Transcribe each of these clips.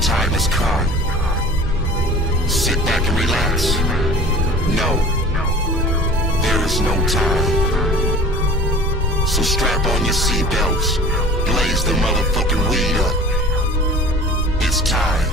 time has come. Sit back and relax. No, there is no time. So strap on your seatbelts, blaze the motherfucking weed up. It's time.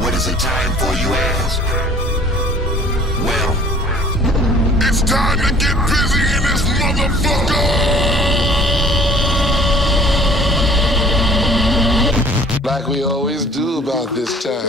What is it time for, you ask? Well, it's time to get busy in this motherfucker! Like we always do about this time.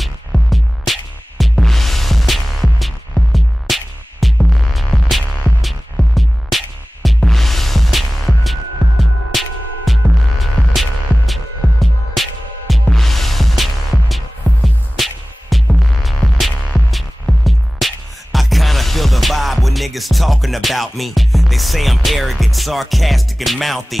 I kinda feel the vibe when niggas talking about me. They say I'm arrogant, sarcastic, and mouthy.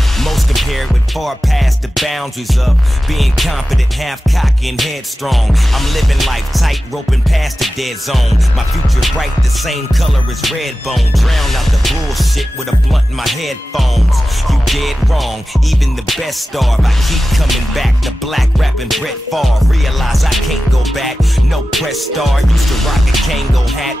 Most compared with far past the boundaries of being confident, half cocky, and headstrong. I'm living life tight, roping past the dead zone. My future bright, the same color as red bone. Drown out the bullshit with a blunt in my headphones. You dead wrong, even the best starve. I keep coming back, the black rapping Brett Favre. Realize I can't go back, no press star. Used to rock a Kangol hat,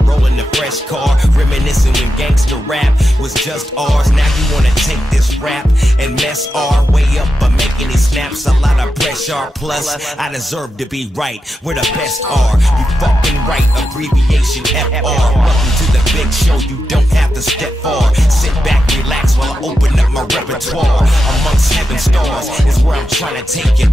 rolling the fresh car. Reminiscing when gangster rap was just ours. Now you wanna take this rap and mess our way up by making these snaps. A lot of pressure. Plus, I deserve to be right where the best are. You fucking right, abbreviation FR. Welcome to the big show, you don't have to step far. Sit back, relax while I open up my repertoire. Amongst heaven stars is where I'm trying to take your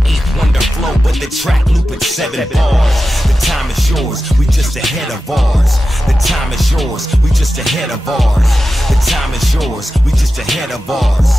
eighth wonder flow, but the track loop at seven bars. The time is yours, we just ahead of ours. The time is yours, we just ahead of ours. The time is yours, we just ahead of ours.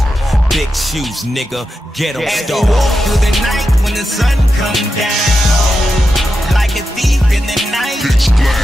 Big shoes, nigga, ghetto As star. walk through the night when the sun come down, like a thief in the night.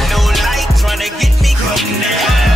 No light trying to get me come down.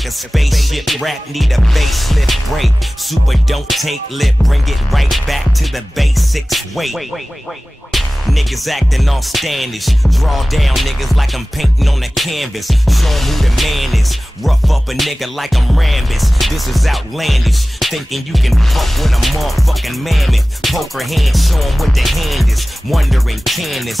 Spaceship. Rap need a facelift break. Super don't take lip. Bring it right back to the basics. Wait. Niggas acting all standish. Draw down niggas like I'm painting on a canvas. Show 'em who the man is. Rough up a nigga like I'm Rambus. This is outlandish. Thinking you can fuck with a motherfucking mammoth. Poker hand, show 'em what the hand is. Wondering, can this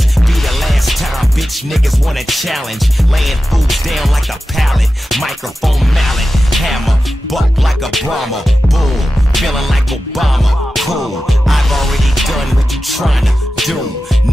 be the last time bitch niggas wanna challenge? Laying fools down like a pallet. Microphone mallet. Hammer. Buck like a Brahma. Boom. Feeling like Obama. Cool. I've already done what you tryna do.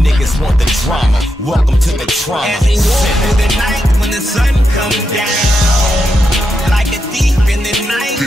Niggas want the drama. Welcome to the trauma. As we walk through the night when the sun come down, like a thief in the night.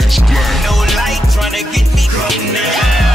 No light trying to get me come down.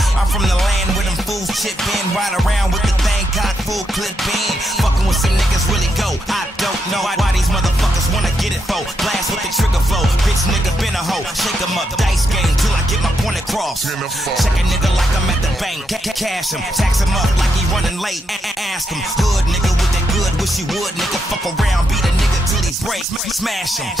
him. Tax him up like he running late. A- ask him. Good nigga with that good, wish you would, nigga. Fuck around, beat a nigga till he's breaks. Smash him.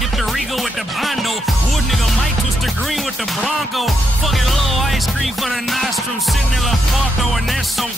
Get the regal with the Bondo. Wood nigga might twist the green with the Bronco. Fucking low ice cream for the nostrums. Sitting in La Porto and that's some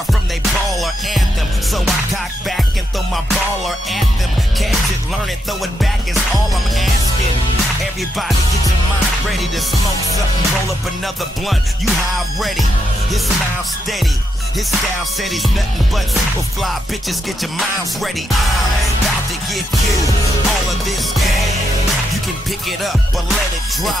blunt. You high ready, his smile steady. His style said he's nothing but super fly. Bitches, get your minds ready. I'm about to give you all of this game. You can pick it up or let it drop.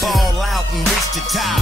Ball out and reach the top.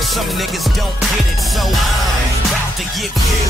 Some niggas don't get it, so I'm about to give you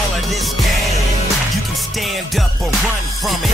all of this game. You can stand up or run from it.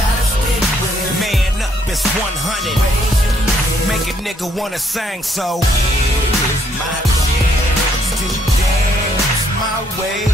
Man up, it's 100. Make a nigga wanna sing, so here's my chance to dance my way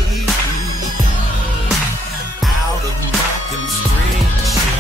out of my constriction.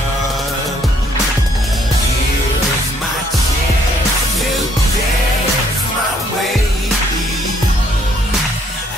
Here's my chance to dance my way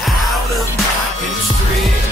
out of my constriction.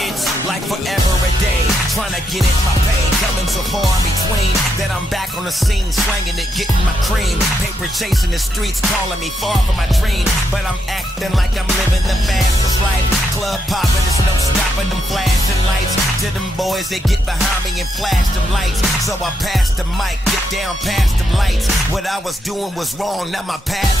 It's like forever a day, trying to get in my pay, so far in between that I'm back on the scene, slanging it, getting my cream. Paper chasing the streets, calling me far from my dream, but I'm acting like I'm living the fastest life. Club popping, there's no stopping them flashing lights. To them boys, they get behind me and flash them lights. So I pass the mic, get down past them lights. What I was doing was wrong, now my path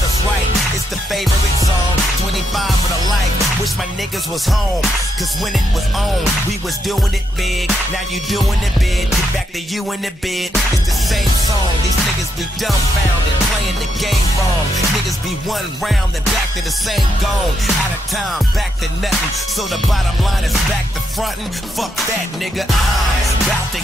is right. It's the favorite song, 25 for the life. Wish my niggas was home, cause when it was on, we was doing it big. Now you doing it big, get back to you in the bid. It's the same song, these niggas be dumbfounded, playing the game wrong. Niggas be one round, then back to the same gone. Out of time, back to nothing. So the bottom line is back to frontin'. Fuck that, nigga. I'm about to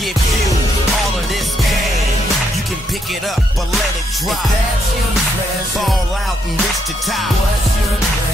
give you all of this game. You can pick it up or let it drop. Ball out and reach the top.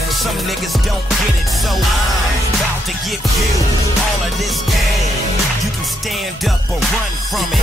Some niggas don't get it, so I'm about to give you all of this game. Can stand up or run from it.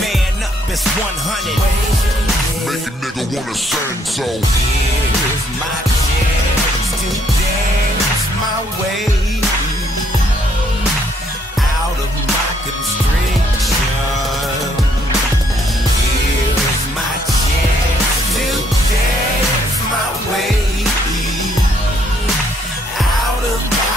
Man up, it's 100. Make a nigga wanna sing, so Here's my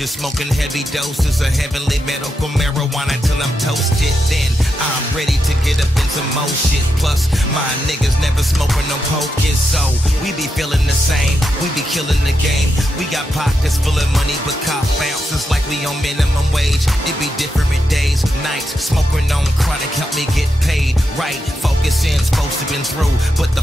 roaches, smoking heavy doses of heavenly medical marijuana till I'm toasted. Then I'm ready to get up in some more shit. Plus, my niggas never smoking no pokers, so we be feeling the same. We be killing the game. We got pockets full of money, but cop bounces like we on minimum wage. It be different days, nights, smoking on chronic, help me get paid. Right, focusing, supposed to been through, but the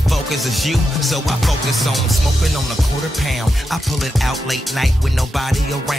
focus is you, so I focus on smoking on a quarter pound. I pull it out late night with nobody around.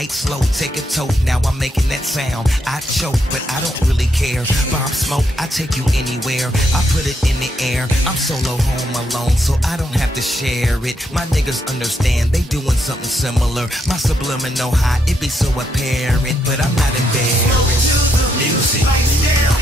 Light slow, take a toke, now I'm making that sound. I choke, but I don't really care. Bomb smoke, I take you anywhere. I put it in the air. I'm solo home alone, so I don't have to share it. My niggas understand, they doing something similar. My subliminal high, it be so apparent, but I'm not embarrassed. Music,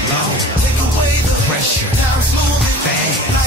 low, pressure, Now it's moving fast,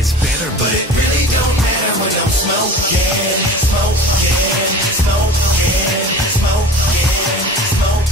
Gets better, but it really don't matter when I'm smoking, smoking, smoking, smoking, smoking,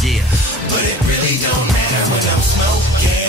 Yeah, but it really don't matter when I'm smoking.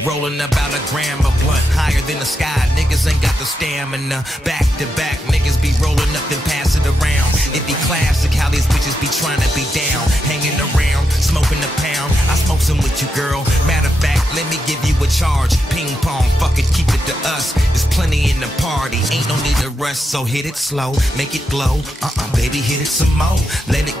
Rolling about a gram of blunt higher than the sky. Niggas ain't got the stamina. Back to back, niggas be rolling up and pass it around. It be classic how these bitches be trying to be down. Hanging around, smoking a pound. I smoke some with you, girl. Matter of fact, let me give you a charge. Ping pong, fuck it, keep it to us. There's plenty in the party. Ain't no need to rush, so hit it slow. Make it glow. Uh-uh, baby, hit it some more. Let it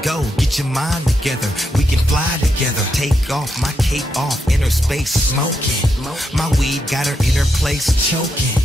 go, get your mind together. We can fly together. Take off my cape off, inner space smoking. My weed got her in her place choking.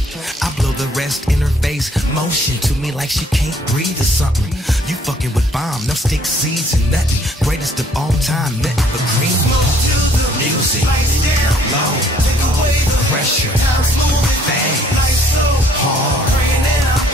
I blow the rest in her face. Motion to me like she can't breathe or something. You fucking with bomb, no stick seeds and nothing. Greatest of all time, nothing but cream. Music, low, pressure, fast, hard.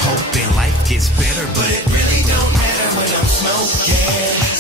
Hoping life gets better, but it really don't matter when I'm smoking,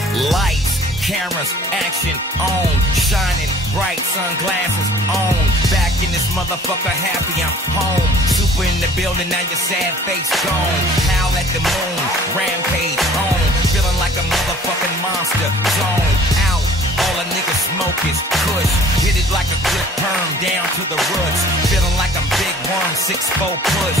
sunglasses on. Back in this motherfucker, happy I'm home. Super in the building, now your sad face gone. Howl at the moon, rampage on. Feeling like a motherfucking monster. Zone out. All a nigga smoke is kush. Hit it like a good perm down to the roots. Feeling like I'm big worm, six four push.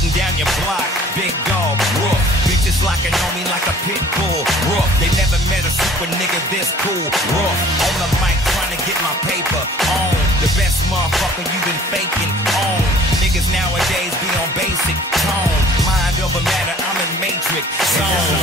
Beating down your block, big dog, roof. Bitches locking on me like a pit bull, roof. They never met a super nigga this cool, roof. On the mic trying to get my paper on. The best motherfucker you been faking on. Niggas nowadays be on basic tone. Mind over matter, I'm in matrix zone.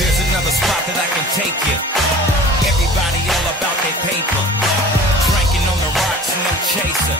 There's another spot that I can take you. Everybody all about their paper. Chaser.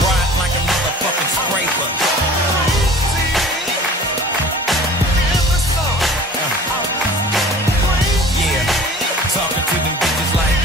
Ride like a motherfucking scraper. Yeah, talking to them bitches like,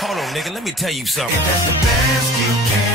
hold on, nigga, let me tell you something. If that's the best you can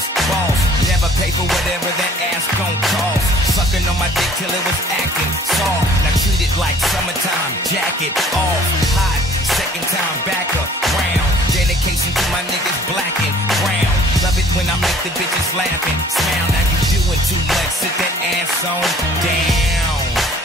mattress, boss. Never pay for whatever that ass gon' cost. Sucking on my dick till it was acting soft. Now treat it like summertime, jacket off. Hot, second time back up, round. Dedication to my niggas black and brown. Love it when I make the bitches laughing. Smile, now you doing too much. Sit that ass on down.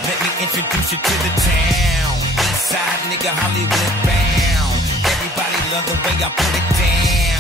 Let me introduce you to the town. East side nigga, Hollywood bound. Everybody love the way I put it down.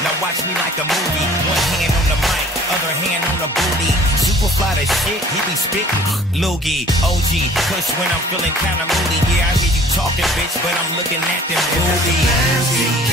Now watch me like a movie. One hand on the mic, other hand on the booty. Super fly the shit, he be spitting. Loogie, OG, Kush when I'm feeling kinda moody. Yeah, I hear you talking, bitch, but I'm looking at them booties.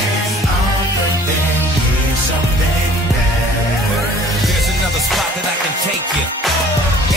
There's another spot that I can take you.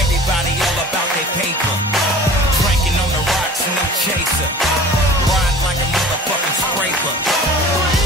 Everybody all about their paper. Cranking on the rocks, no chaser. Riding like a motherfucking scraper.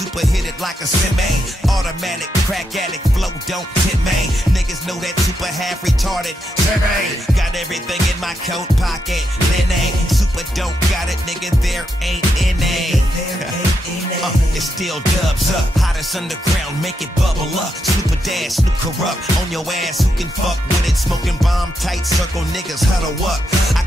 Super hit it like a semi. Automatic, crack addict, flow don't tip me. Niggas know that super half retarded. Semi. Got everything in my coat pocket. Lene, super don't got it, nigga. There ain't any. Uh, it's still dubs up, hottest underground, make it bubble up. Snoop a dash, Snoop corrupt on your ass. Who can fuck with it? Smoking bomb, tight circle niggas huddle up. I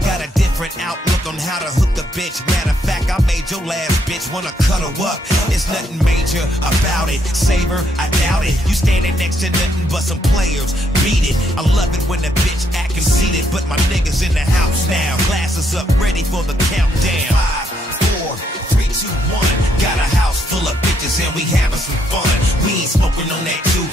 got a different outlook on how to hook a bitch. Matter of fact, I made your last bitch wanna cuddle up. It's nothing major about it. Savor, I doubt it. You standing next to nothing but some players. Beat it. I love it when the bitch act conceited, but my niggas in the house now. Glasses up, ready for the countdown. Five, four, three, two, one. Got a house full of bitches and we having some fun. We ain't smoking on that too,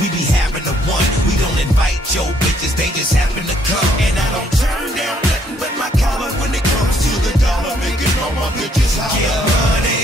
we be having the one. We don't invite your bitches, they just happen to come. And I don't turn down nothing but my collar when it comes to the dollar. Making all my bitches holler. Get money,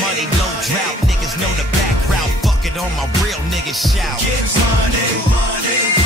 money low drought. Niggas know the back route. Fuck it on my real niggas shout. Get money, money.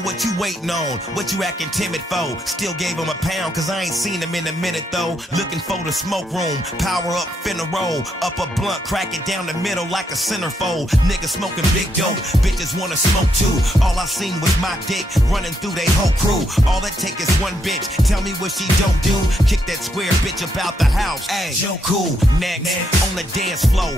What you waiting on? What you acting timid for? Still gave him a pound, cause I ain't seen him in a minute though. Looking for the smoke room, power up, finna roll. Up a blunt, crack it down the middle like a centerfold. Nigga smoking big dope, bitches wanna smoke too. All I seen was my dick running through they whole crew. All it take is one bitch, tell me what she don't do. Kick that square bitch about the house. Hey, Cool, next, on the dance floor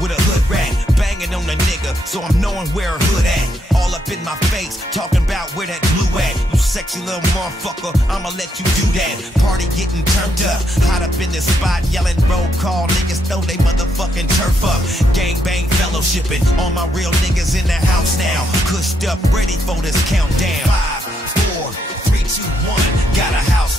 with a hood rat. Banging on the nigga, so I'm knowing where her hood at. All up in my face, talking about where that blue at. You sexy little motherfucker, I'ma let you do that. Party getting turned up, hot up in the spot, yelling roll call. Niggas throw they motherfucking turf up. Gang bang fellowshipping, all my real niggas in the house now. Cushed up, ready for this countdown. Five, four, three, two, one. Got a house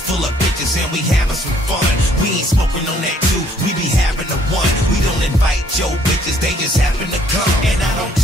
full of bitches and we having some fun. We ain't smoking on that too, we be having the one. We don't invite your bitches, they just happen to come. And I don't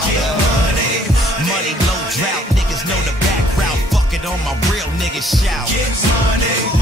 Get money, money low drought. Niggas know the back route. Fuck it on my real niggas shout. Get money,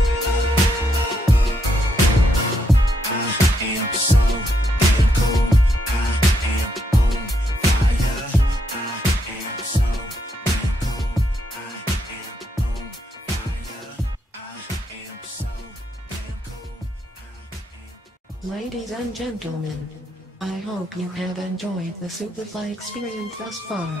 hope you have enjoyed the Superfly experience thus far.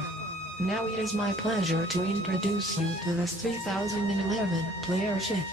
Now it is my pleasure to introduce you to this 3011 player shit.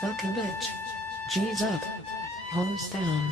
Fuck a bitch. G's up. Hoes down.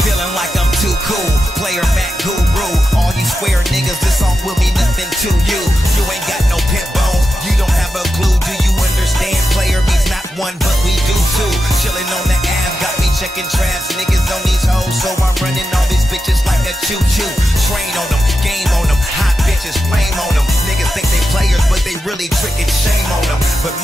Feeling like I'm too cool, player Mac Guru. All you square niggas, this song will mean nothing to you. You ain't got no pimp bones, you don't have a clue. Do you understand? Player means not one, but we do two. Chilling on the app, got me checking traps. Niggas on these hoes, so I'm running all these bitches like a choo choo. Train on them, game on them, hot bitches, flame on them. Niggas think they players, but they really tricking shame on them. But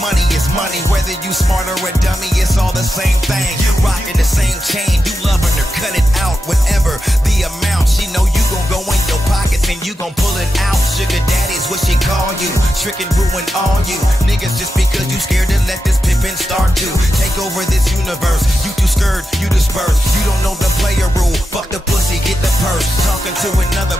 money is money, whether you smart or a dummy, it's all the same thing. You rocking the same chain, you loving her, cut it out, whatever the amount. She know you gon' go in your pockets and you gon' pull it out. Sugar daddy's what she call you, tricking, ruin all you niggas just because you scared to let this pippin start to take over this universe. You too scared, you disperse. You don't know the player rule. Fuck the pussy, get the purse. Talking to another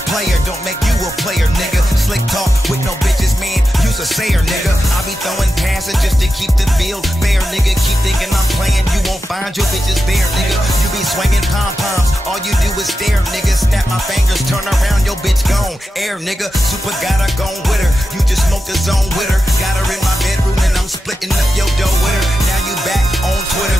player don't make you a player, nigga. Slick talk with no bitches, man. Use a sayer, nigga. I be throwing passes just to keep the field fair, nigga. Keep thinking I'm playing, you won't find your bitches there, nigga. You be swinging pom poms, all you do is stare, nigga. Snap my fingers, turn around, your bitch gone. Air, nigga. Super got her gone with her. You just smoked the zone with her. Got her in my bedroom and I'm splitting up your dough with her. Now you back on Twitter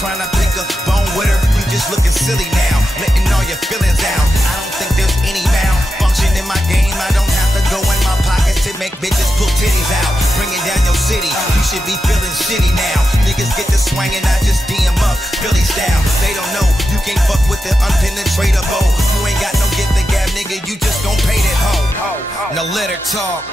trying to pick a bone with her. You just looking silly now, all your feelings out. I don't think there's any malfunction in my game. I don't have to go in my pockets to make bitches pull titties out. Bringing down your city, you should be feeling shitty now. Niggas get to swinging, I just DM up, Philly style. They don't know you can't fuck with the unpenetratable. You ain't got no get the gab, nigga. You just gon' pay that hoe. Now let her talk,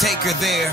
take her there.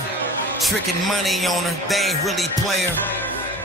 Tricking money on her, they ain't really player.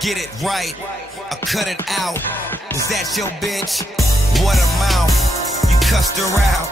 Get it right, I cut it out. Is that your bitch? What a mouth. You cussed her out.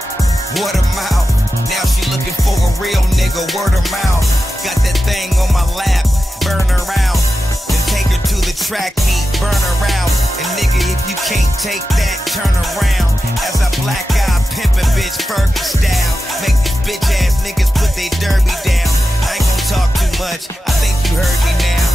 What a mouth. Now she looking for a real nigga, word of mouth. Got that thing on my lap, burn her out. Then take her to the track meet, burn her out. And nigga, if you can't take that, turn around. As a black eye pimpin' bitch, Fergie style. Make these bitch ass niggas put their derby down. I ain't gonna talk too much, I think you heard me now.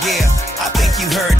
Yeah, I think you heard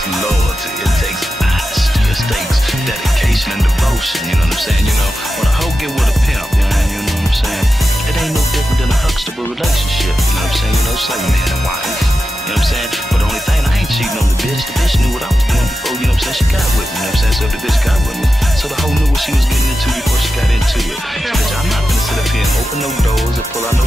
takes loyalty, it takes honesty, it takes dedication and devotion, you know what I'm saying? You know, when a hoe get with a pimp, you know, you know what I'm saying? It ain't no different than a Huxtable relationship, you know what I'm saying? You know, it's like man and wife, you know what I'm saying? But the only thing, I ain't cheating on the bitch, the bitch knew what I was doing before, you know what I'm saying? She got with me, you know what I'm saying? So if the bitch got with me, so the hoe knew what she was getting into before she got into it. So bitch, I'm not gonna sit up here and open no doors and pull out no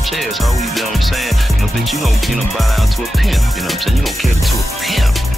chairs, hoe, you know what I'm saying? You know, bitch, you gon' you know, bow down to a pimp, you know what I'm saying? You gon' cater to a pimp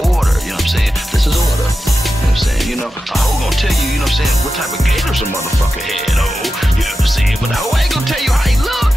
order, you know what I'm saying? This is order. You know what I'm saying? You know, a hoe gonna tell you, you know what I'm saying, what type of gators a motherfucker had, oh, you know what I'm saying? But the hoe ain't gonna tell you how he look.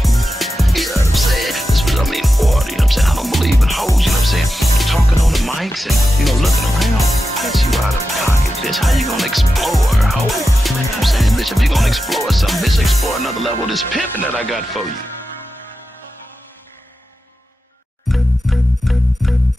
You know what I'm saying? This is what I mean, order, you know what I'm saying? I don't believe in hoes, you know what I'm saying? Talking on the mics and, you know, looking around. That's you out of pocket, bitch. How you gonna explore, hoe? You know what I'm saying? Bitch, if you gonna explore something, bitch, explore another level of this pimping that I got for you.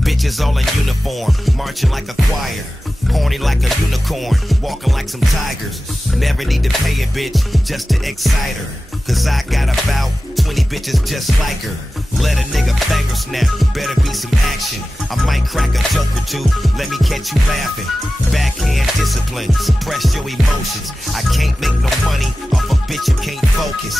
Bitches all in uniform, marching like a choir. Horny like a unicorn, walking like some tigers. Never need to pay a bitch just to excite her. Cause I got about 20 bitches just like her. Let a nigga finger snap, better be some action. I might crack a joke or two, let me catch you laughing. Backhand discipline, suppress your emotions. I can't make no money off a bitch who can't focus.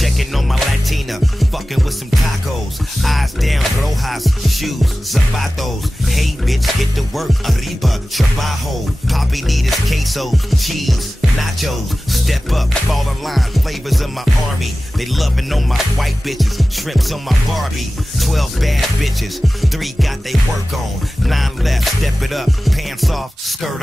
Checking on my Latina, fucking with some tacos. Eyes down, Rojas, shoes, zapatos. Hey bitch, get to work, arriba, trabajo. Poppy need his queso, cheese, nachos. Step up, fall in line, flavors of my army. They loving on my white bitches, shrimps on my Barbie. Twelve bad bitches, three got they work on. Nine left, step it up, pants off, skirt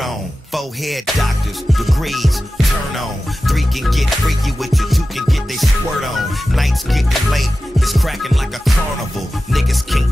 on. Four head doctors, degrees, turn on. Three can get freaky with you, two can get they squirt on. Nights getting late, it's cracking like a carnival. Niggas can't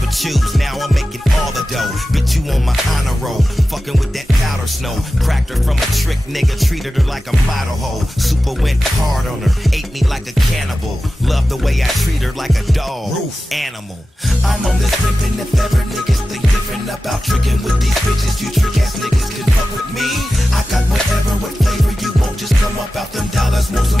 choose. Now I'm making all the dough. Bitch, you on my honor roll. Fucking with that powder snow. Cracked her from a trick nigga, treated her like a model hoe. Super went hard on her, ate me like a cannibal. Love the way I treat her like a dog. Roof animal. I'm on this pimpin' if ever niggas think different about tricking with these bitches. You trick ass niggas can fuck with me. I got whatever, what flavor you want, just come up out them dollars. Want some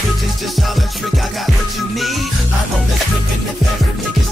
bitches, just holler trick. I got what you need. I'm on this flippin' if ever niggas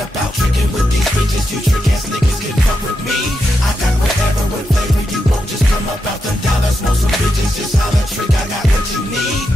about tricking with these bitches. You trick ass niggas can fuck with me. I got whatever, with flavor you won't Just come up out them dollars. Want some bitches, just holler trick. I got what you need.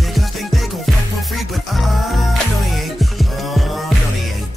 Niggas think they gon' fuck for free, but uh-uh, no they ain't. Oh, no they ain't.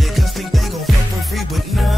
Niggas think they gon' fuck for free, but no,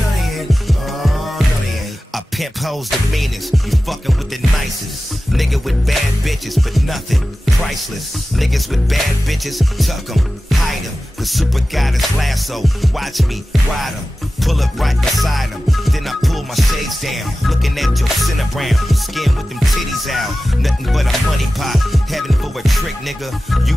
no they ain't. Oh, no they ain't. A pimp hoes the meanest, you fucking with the nicest. Nigga with bad bitches, but nothing priceless. Niggas with bad bitches, tuck 'em, hide 'em. The super goddess lasso, watch me ride 'em. Pull up right beside beside 'em, then I pull my shades down. Looking at your Cinnabrown, skin with them titties out. Nothing but a money pot, heaven for a trick, nigga. You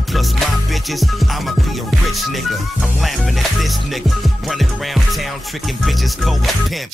plus my bitches, I'ma be a rich nigga. I'm laughing at this nigga, running around town tricking bitches, go a pimp.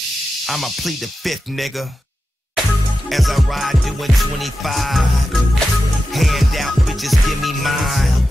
I'ma plead the fifth, nigga. As I ride doing 25, hand out, bitches, give me mine.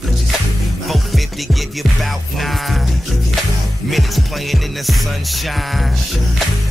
450, give you about nine. Minutes playing in the sunshine.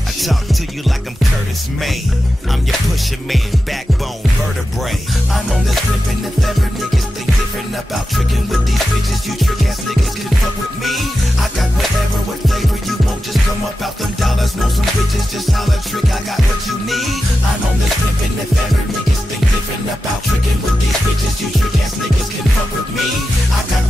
I talk to you like I'm Curtis May. I'm your pusher man, backbone, vertebrae. I'm on the this flippin' if ever niggas think different about tricking with these bitches. You trick ass niggas can fuck with me. I got whatever, what flavor you Just come up out them dollars. Want some bitches, just holler trick. I got what you need. I'm on this flippin' if ever niggas think different about tricking with these bitches. You trick ass niggas can fuck with me. I got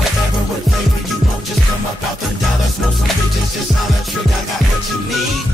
whatever, what flavor you want. Just come up out them dollars. Want some bitches, just holler trick. I got what you need.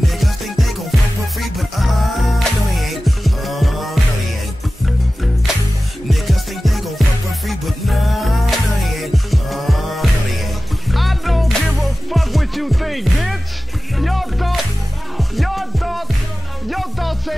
Niggas think they gon' fuck for free, but uh-uh,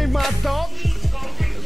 ain't my thoughts.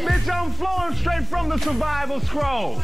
Bitch, I'm flowing straight from the survival scroll.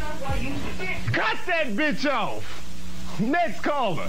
Cut that bitch off. Next caller.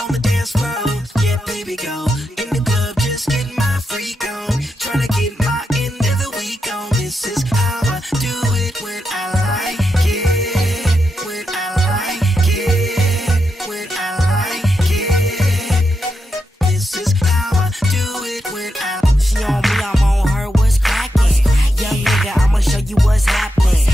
On the dance floor, yeah, baby, go. In the club, just getting my freak on. Tryna get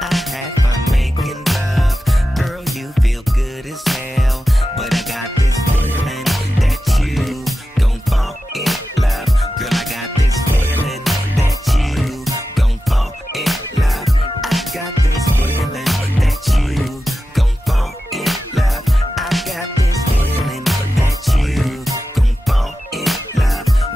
I had fun making love.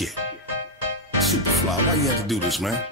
Shit. Superfly, why you had to do this, man?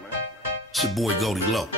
It's your boy Goldie Loc.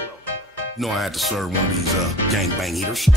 You know I had to serve one of these uh gangbang eaters.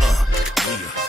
Uh, yeah,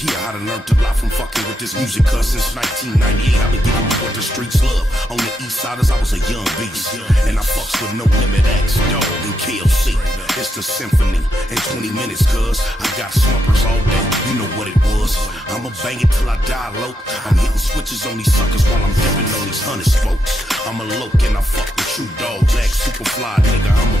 learned a lot from fucking with this music, cuz since 1998, I've been giving you what the streets love. On the east side, as I was a young beast. And I fucks with no limit X, dog, and KLC. It's the symphony in 20 minutes, cuz I got slumpers all day. You know what it was. I'ma bang it till I die, low. I'm hitting switches on these suckers while I'm dipping on these hundred spokes. I'm a loke and I fuck true dog. Jack Superfly, nigga, I'm a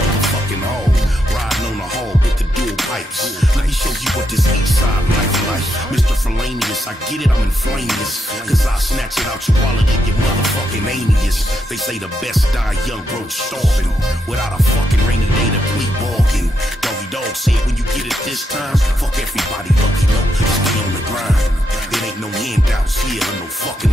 motherfucking hog. Riding on the hog with the dual pipes. Let me show you what this east side life like. Mr. Felanius, I get it, I'm inflameless. Cause I snatch it out your wallet and your motherfucking anius. They say the best die young, broke, starving. Without a fucking rainy day to plea bargain. Doggy dog said when you get it this time, fuck everybody, lucky low. Stay on the grind. There ain't no handouts here, no fucking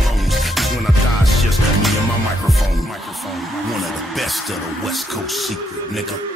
loans. Cause when I die, it's just me and my microphone. Microphone. One of the best of the West Coast secret, nigga.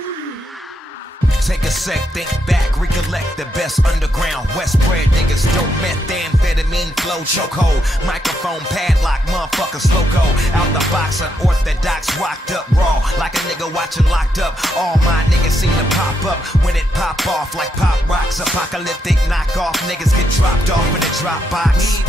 Take a sec, think back, recollect the best underground West bred niggas, dope methamphetamine flow chokehold, microphone padlock, motherfuckers loco. Out the box, unorthodox, rocked up raw, like a nigga watching locked up. All my niggas seem to pop up when it pop off like pop rocks. Apocalyptic knockoff niggas get dropped off in a drop box.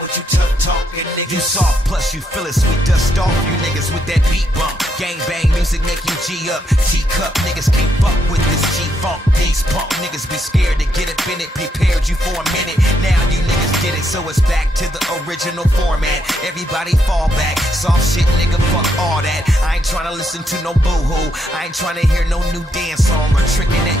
with you tough talking niggas. You soft, plus you feel it, sweet dust off you niggas with that beat bump. Gang bang music make you G up. Teacup niggas can't fuck with this G funk. These punk niggas be scared to get up in it. Prepared you for a minute. Now you niggas get it, so it's back to the original format. Everybody fall back. Soft shit, nigga, fuck all that. I ain't tryna listen to no boo hoo. I ain't tryna hear no new dance song or tricking that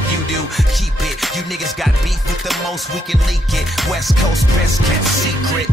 you do. Keep it. You niggas got beef with the most, we can leak it. West Coast best kept secret.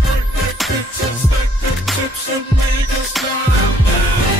Just like the tips of niggas.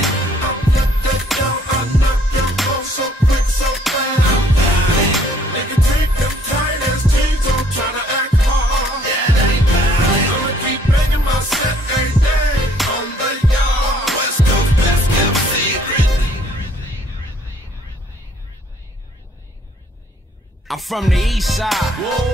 I'm from the east side.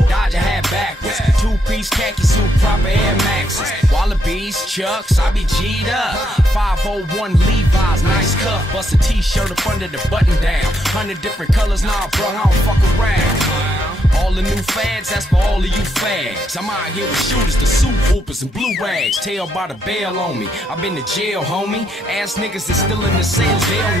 Dodger hat backwards. Two piece khaki suit, proper Air Maxes. Wallabies, Chucks, I be G'd up. 501 Levi's, nice cuff. Bust a t shirt up under the button down. Hundred different colors, nah, bro, I don't fuck around. All the new fads, that's for all of you fags. I'm out here with shooters, the suit whoopers, and blue rags. Tail by the bail on me. I've been to jail, homie. Ass niggas that's still in the sales, they don't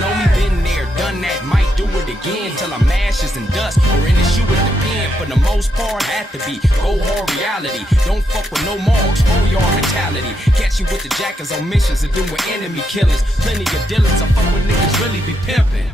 know me. Been there, done that, might do it again till I'm ashes and dust. Or in the shoe with the pen. For the most part, have to be. Go hard reality. Don't fuck with no marks, full yard mentality. Catch you with the jackets on missions and doing enemy killers. Plenty of dealings, I fuck with niggas really be pimping.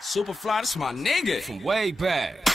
Superfly, that's my nigga from way back.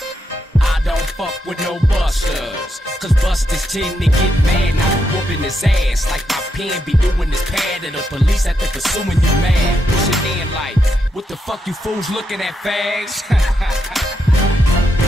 I don't fuck with no busters. Cause busters tend to get mad. Now I'm whooping his ass. Like my pen be doing this pad. And the police after pursuing you mad. Pushing in like, what the fuck you fools looking at fags?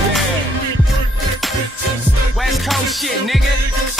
Yeah. West Coast shit, nigga. East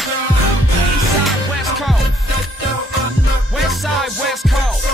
side, West Coast. West side, West Coast.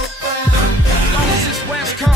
Long as it's West Coast.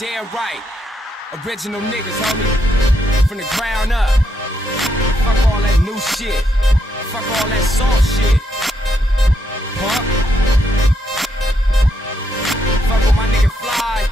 Goddamn right. Original niggas, homie. From the ground up. Fuck all that new shit. Fuck all that soft shit. Punk. Fuck with my nigga Fly.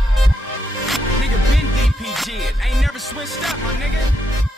Nigga been DPG. Ain't never switched up, my nigga.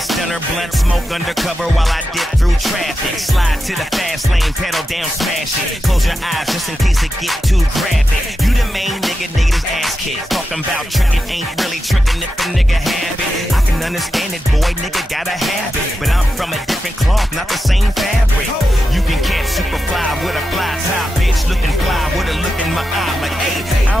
A stunner, blunt smoke undercover while I dip through traffic. Slide to the fast lane, pedal down, smash it. Close your eyes just in case it get too graphic. You the main nigga, niggas ass kick. Talking about tricking, ain't really tricking if a nigga have it. I can understand it, boy, nigga gotta have it. But I'm from a different cloth, not the same fabric. You can catch super fly with a fly top, bitch. Looking fly with a look in my eye. Like, hey, I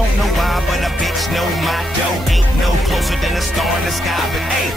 don't know why, but a bitch know my dough. Ain't no closer than a star in the sky. But hey,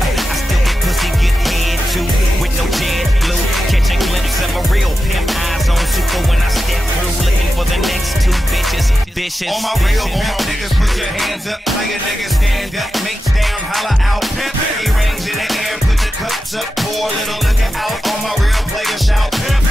I still pussy, get head too. With no jet blue. Catch a glimpse of a real pimp. Eyes on super when I step through. Looking for the next two bitches. Vicious. All my real pimp niggas, put your hands up. Like a nigga stand up. Mates down, holla out. Pimp, earrings in the air. Put your cups up. Pour a little liquor out. All my real players shout. Pimp,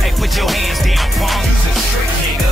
Hey, put your hands down, punk.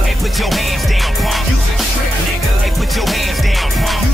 Hey, put your hands down, punk. Hey, put your hands down, punk.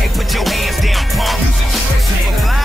Hey, put your hands down, punk. Fly with the nightlife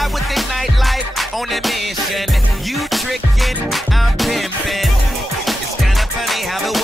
on a mission. You tricking, I'm pimping. It's kinda funny how the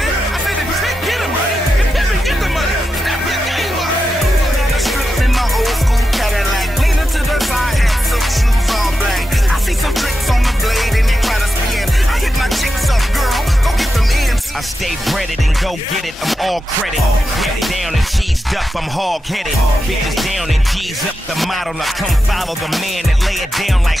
stay breaded and go get it. I'm all credit. Get down and cheesed up. I'm hog headed. Bitches down and G's up the model. Now come follow the man that lay it down like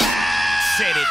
said it.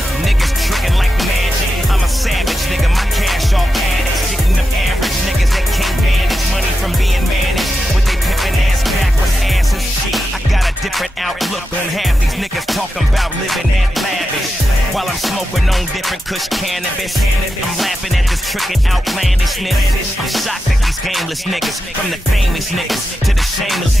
Niggas tricking like magic. I'm a savage nigga. My cash off addicts. Getting them average niggas that can't manage money from being managed. With they pimpin' ass backwards ass and shit. Different outlook on half these niggas talking about living that lavish. While I'm smoking on different kush cannabis. I'm laughing at this trickin' outlandishness. I'm shocked at these gameless niggas. From the famous niggas to the shameless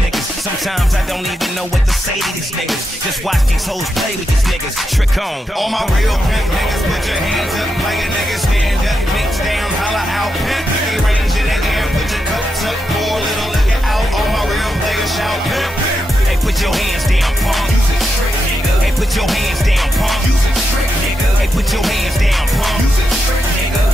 niggas. Sometimes I don't even know what to say to these niggas. Just watch these hoes play with these niggas. Trick on. All my real pimp niggas, put your hands up like a nigga stand up. Mix down, holla out, pimp. Earrings in the air, put your cups up, pour a little liquor out. All my real players shout, pimp. Put your hands down, punk. Use a trick, nigga. Hey, put your hands down, punk. Use a trick, nigga. Hey, put your hands down, punk.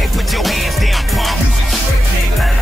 Hey, put your hands down, punk.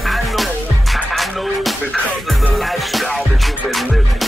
I know, I I know because of the lifestyle that you've been living.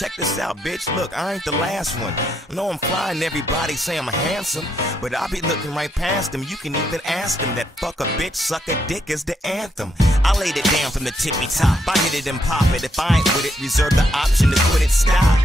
Check this out, bitch. Look, I ain't the last one. I know I'm flying, everybody say I'm handsome, but I be looking right past them. You can even ask them that fuck a bitch, suck a dick is the anthem. I laid it down from the tippy top. I hit it and pop it. If I ain't with it, reserve the option to quit it. Stop.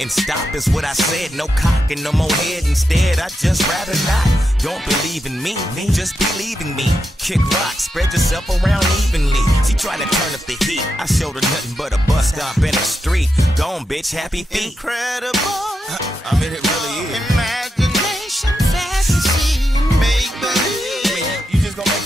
And stop is what I said. No cock and no more head. Instead, I just rather not. Don't believe in me, me. just believe in me. Kick rock, spread yourself around evenly. She tried to turn up the heat. I showed her nothing but a bus stop and a street. Gone, bitch, happy feet. Incredible. I mean, it really is. Imagination,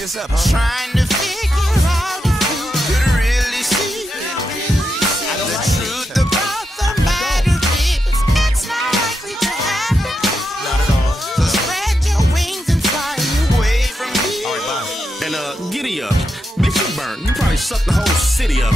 this up, huh? Trying to figure out if you could really see the truth about the matter is it's not likely to happen. Not at all. So spread your wings and fly away from me. And uh, giddy up. Bitch, you burnt. You probably sucked the whole city up.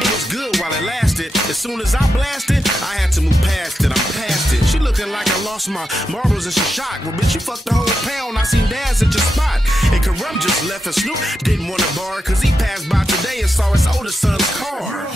It was good while it lasted. As soon as I blasted, I had to move past it. I'm past it. She looking like I lost my marbles and she shocked. Well, bitch, you fucked the whole pound. I seen Daz at your spot. And Kurupt just left and Snoop didn't want to bar because he passed by today and saw his older son's car.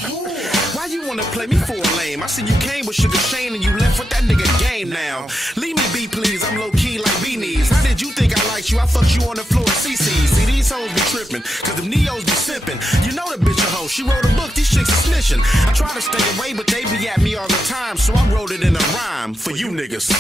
Why you want to play me for a lame? I seen you came with Sugar Shane and you left with that nigga game now. Leave me be, please. I'm low key like beanies. How did you think I liked you? I fucked you on the floor at CC. See, these hoes be trippin', because the Neos be sippin'. You know the bitch a hoe. She wrote a book. These snitching. I try to stay away, but they be at me all the time, so I wrote it in a rhyme for you niggas.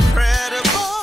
Incredible.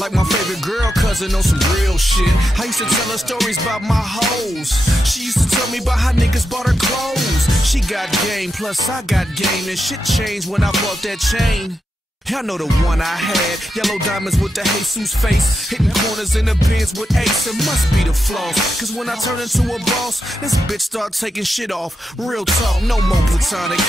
Like my favorite girl cousin on some real shit. I used to tell her stories about my hoes. She used to tell me about how niggas bought her clothes. She got game, plus I got game. And shit changed when I bought that chain. Y'all know the one I had. Yellow diamonds with the Jesus face. Hitting corners in the bins with ace. It must be the flaws. Cause when I turn into a boss, this bitch start taking shit off. Real talk, no more platonic.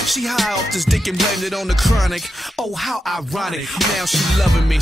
She high off this dick and blamed it on the chronic. Oh, how ironic. Now she loving me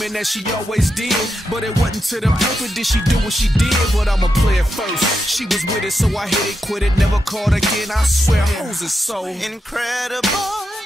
screaming as she always did. But it wasn't to the purpose did she do what she did. But I'ma play it first. She was with it, so I hit it, quit it, never called again. I swear, hoes is so incredible.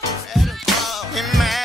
incredible.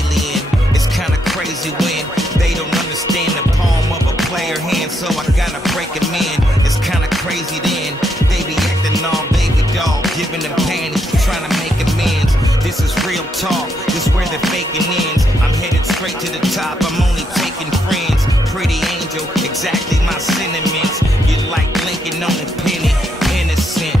top. I'm only taking friends. Pretty angel, exactly my sentiments. You like Lincoln on a penny, innocent.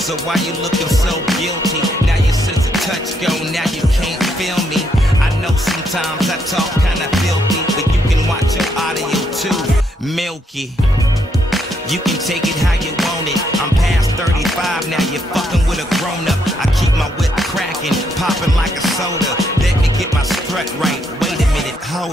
So why you looking so guilty? Now your sense of touch go, now you can't feel me. I know sometimes I talk kinda filthy, but you can watch your audio too. Milky.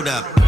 up.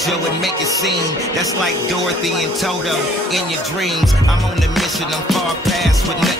mojo and make it seem that's like Dorothy and Toto in your dreams. I'm on a mission, I'm far past with nothing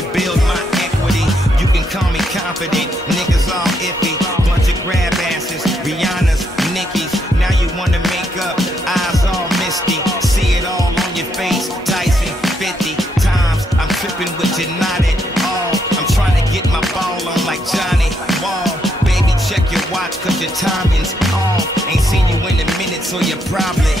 Your timing's off. Ain't seen you in a minute, so you're probably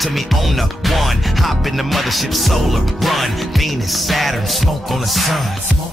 to me on the one. Hop in the mothership, solar run. Venus, Saturn, smoke on the sun.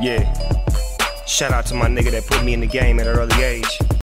Yeah. Shout out to my nigga that put me in the game at an early age.